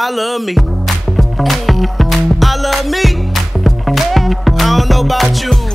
I love me. Mm. I love me. I don't know about you.